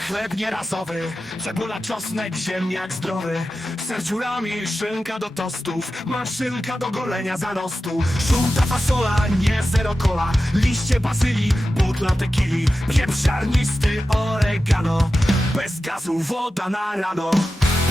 chleb nierasowy Cebula, czosnek, ziemniak zdrowy. Ser dziurami, szynka do tostów Maszynka do golenia zarostu. Żółta fasola, nie zero kola Liście bazylii, butla tequili Pieprz ziarnisty, oregano Bez gazu, woda na rano.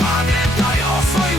Pamiętaj o swoim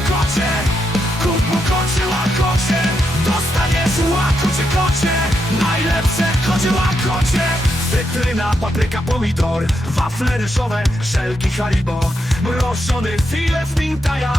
Cytryna, papryka, pomidor Wafle ryżowe, szelki haribo Mrożony filet mintaja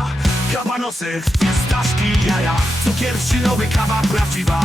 Kabanosy, fistaszki, jaja. Cukier wścinowy, kawa prawdziwa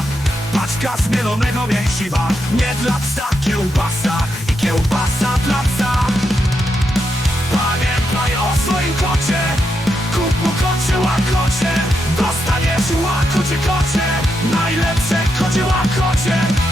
Paczka zmielonego mięsiwa. Nie dla psa, kiełbasa I kiełbasa dla psa. Pamiętaj o swoim kocie Kup mu kocie łakocie. Dostaniesz łakocie kocie Najlepsze kocie łakocie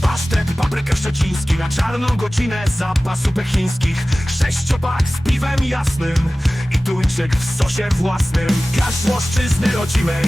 pasztet, paprykę szczeciński Na czarną godzinę zapasu chińskich Sześciopak z piwem jasnym I tuńczyk w sosie własnym. Garść łoszczyzny rodzimej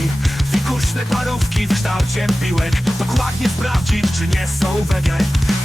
Fikuśne parówki w kształcie piłek. Dokładnie sprawdzić, czy nie są wege.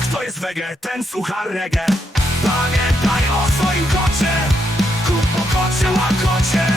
Kto jest wege, ten słucha reggae. Pamiętaj o swoim kocie Kup po kocie łakocie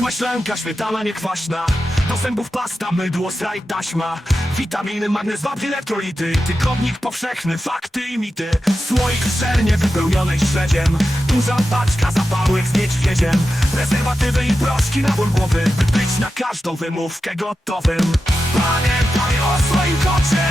Miła ślenka, śmietana niekwaśna. Do zębów pasta, mydło, sraj, taśma. Witaminy, magnez, wapń, elektrolity. Tygodnik powszechny, fakty i mity. Słoik sernie wypełnionej śledziem. Duża paczka zapałek z niedźwiedziem. Prezerwatywy i proszki na ból głowy By być na każdą wymówkę gotowym. Pamiętaj o swoim kocie.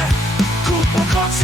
Kup pokocie